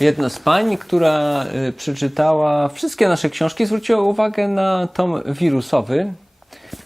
Jedna z pań, która y, przeczytała wszystkie nasze książki, zwróciła uwagę na tom wirusowy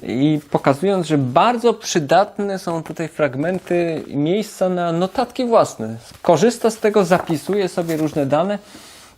i pokazując, że bardzo przydatne są tutaj fragmenty miejsca na notatki własne. Korzysta z tego, zapisuje sobie różne dane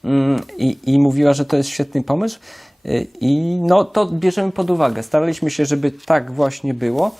mm, i, i mówiła, że to jest świetny pomysł. Y, I no, to bierzemy pod uwagę. Staraliśmy się, żeby tak właśnie było.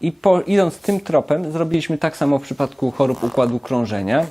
I po, idąc tym tropem, zrobiliśmy tak samo w przypadku chorób układu krążenia.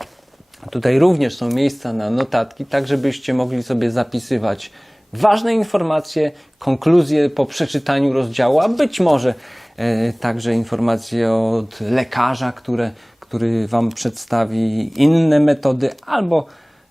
Tutaj również są miejsca na notatki, tak żebyście mogli sobie zapisywać ważne informacje, konkluzje po przeczytaniu rozdziału, a być może e, także informacje od lekarza, które, który Wam przedstawi inne metody albo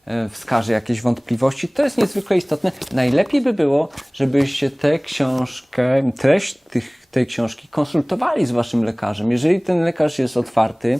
e, wskaże jakieś wątpliwości. To jest niezwykle istotne. Najlepiej by było, żebyście tę książkę, treść tych, tej książki konsultowali z Waszym lekarzem. Jeżeli ten lekarz jest otwarty,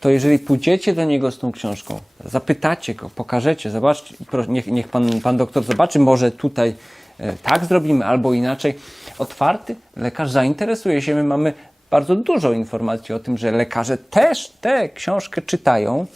to jeżeli pójdziecie do niego z tą książką, zapytacie go, pokażecie, zobaczcie, niech, niech pan, pan doktor zobaczy, może tutaj e, tak zrobimy, albo inaczej. Otwarty lekarz zainteresuje się. My mamy bardzo dużo informacji o tym, że lekarze też tę książkę czytają,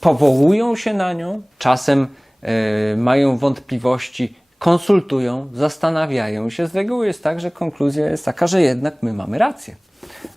powołują się na nią, czasem e, mają wątpliwości, konsultują, zastanawiają się. Z reguły jest tak, że konkluzja jest taka, że jednak my mamy rację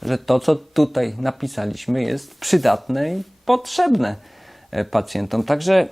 że to, co tutaj napisaliśmy, jest przydatne i potrzebne e, pacjentom. Także,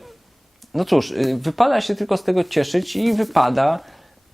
no cóż, y, wypada się tylko z tego cieszyć i wypada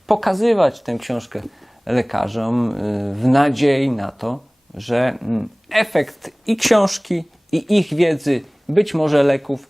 pokazywać tę książkę lekarzom y, w nadziei na to, że mm, efekt i książki, i ich wiedzy, być może leków,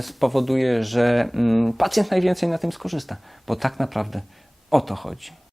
spowoduje, że mm, pacjent najwięcej na tym skorzysta, bo tak naprawdę o to chodzi.